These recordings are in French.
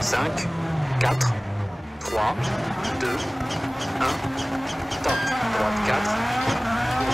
5, 4, 3, 2, 1, top, droite 4,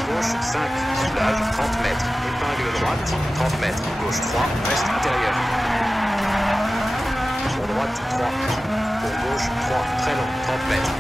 gauche 5, soulage, 30 mètres, épingle droite, 30 mètres, gauche 3, reste intérieur. Pour droite 3, pour gauche 3, très long, 30 mètres.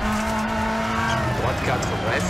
Droite 4, bref.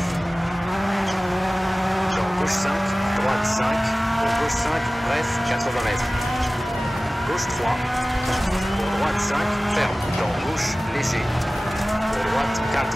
Dans gauche 5, droite 5, pour gauche 5, bref, 80 mètres. Gauche 3, pour droite 5, ferme, dans gauche léger. Droite 4,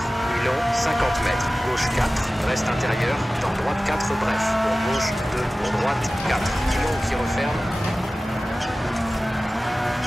long, 50 mètres. Gauche 4, reste intérieur, dans droite 4, bref. Pour gauche 2, pour droite 4. Long qui referme.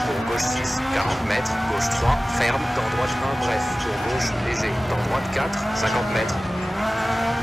Pour gauche 6, 40 mètres. Gauche 3, ferme, dans droite 1, bref. Pour gauche léger, dans droite 4, 50 mètres.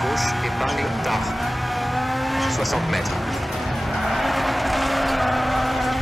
Gauche épingle tard. 60 mètres.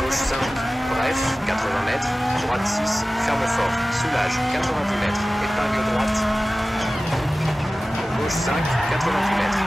Gauche 5, bref, 80 mètres. Droite 6, ferme fort. Soulage, 90 mètres. Épingle droite. Gauche 5, 90 mètres.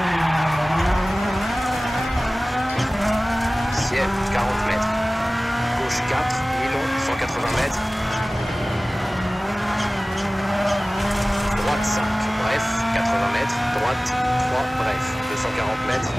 Ciel, 40 mètres. Gauche 4, Milon, 180 mètres. Droite 5, bref, 80 mètres. Droite 3, bref, 240 mètres.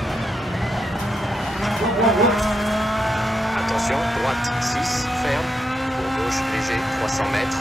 Droite 6, ferme. Pour gauche léger, 300 mètres.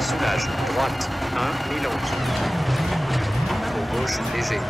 Soulage, droite 1, Milon. Pour gauche léger. 2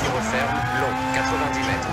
qui referme, long, 90 mètres.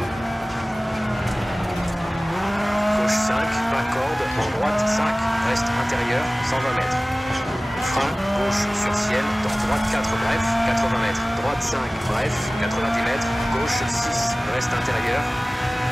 Gauche 5, pas corde, en droite 5, reste intérieur, 120 mètres. Frein, gauche sur ciel, dans droite 4, bref, 80 mètres. Droite 5, bref, 90 mètres. Gauche 6, reste intérieur.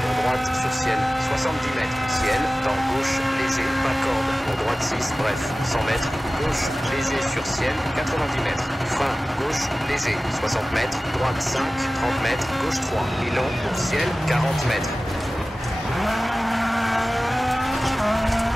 Pour droite sur ciel, 70 mètres. Ciel, dans gauche léger, pas corde. Pour droite 6, bref, 100 mètres. Gauche léger sur ciel, 90 mètres. Frein, gauche léger, 60 mètres. Droite 5, 30 mètres. Gauche 3, Milan pour ciel, 40 mètres.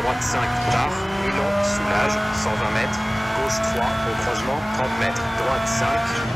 Droite 5, tard, Milan, soulage, 120 mètres. Gauche 3, au croisement, 30 mètres. Droite 5,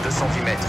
210 mètres.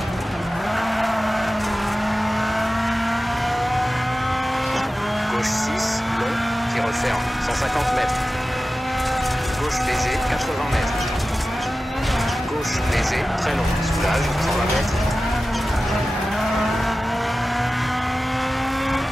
Gauche 6, long, qui referme, 150 mètres. Gauche léger, 80 mètres. Gauche léger, très long, soulage, 120 mètres.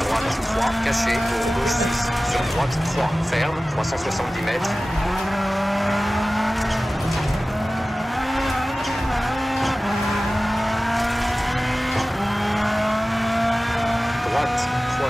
Droite 3, caché, gauche 6. Sur droite 3, ferme, 370 mètres.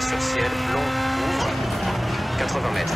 Droite 3 sur ciel, long, ouvre, 80 mètres.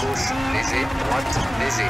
Gauche léger, droite léger.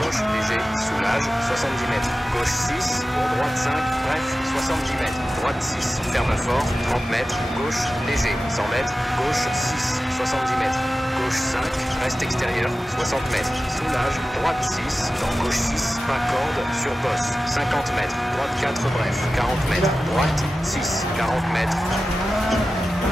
Gauche léger, soulage, 70 mètres. Gauche 6, pour droite 5, bref, 70 mètres. Droite 6, ferme fort, 30 mètres. Gauche léger, 100 mètres. Gauche 6, 70 mètres. Gauche 5, reste extérieur, 60 mètres. Soulage, droite 6, dans gauche 6, pas corde, sur bosse, 50 mètres. Droite 4, bref, 40 mètres. Droite 6, 40 mètres.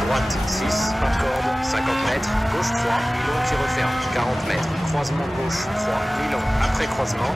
Droite 6, pas corde, 50 mètres. Gauche 3, Milon qui referme, 40 mètres. Croisement gauche 3, Milon après croisement,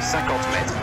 50 mètres.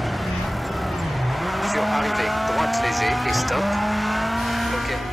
Sur arrivée, droite léger et stop. Ok.